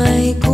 my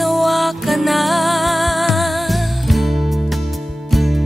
sawa ka na.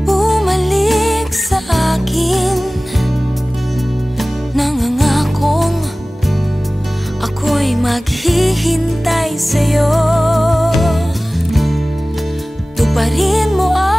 Bumalik sa akin. Nangangakong Ako'y maghihintay sa'yo. Tuparin mo ang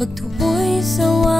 Pag tubo'y sawa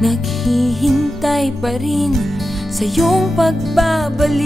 Naghihintay pa rin sa iyong pagbabalik.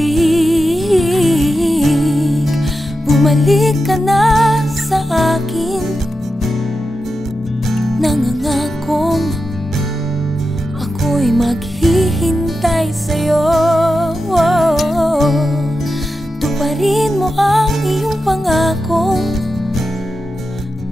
Bumalik ka na sa akin. Nangangakong ako'y maghihintay sa'yo. Tuparin mo ang iyong pangakong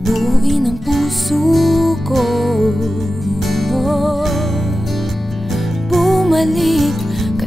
Buuin ang puso ko. oh. bumalik ka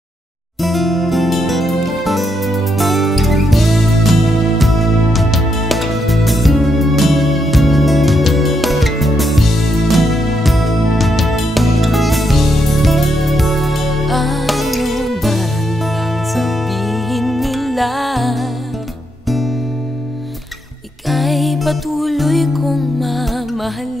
patuloy kong mamahalin.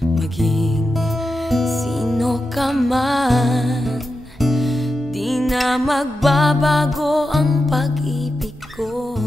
Maging sino ka man Di na magbabago ang pag-ibig ko.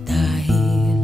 Dahil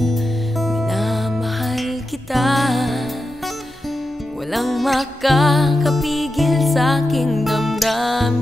minamahal kita Walang makakapigil sa aking damdamin.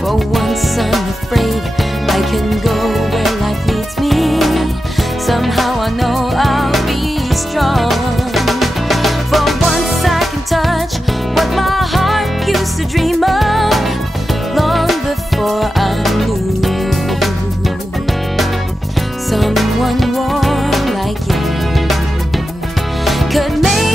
For once I'm afraid I can go.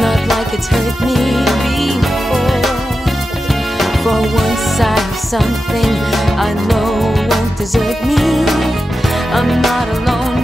not like it's hurt me before. For once I have something I know won't desert me. I'm not alone.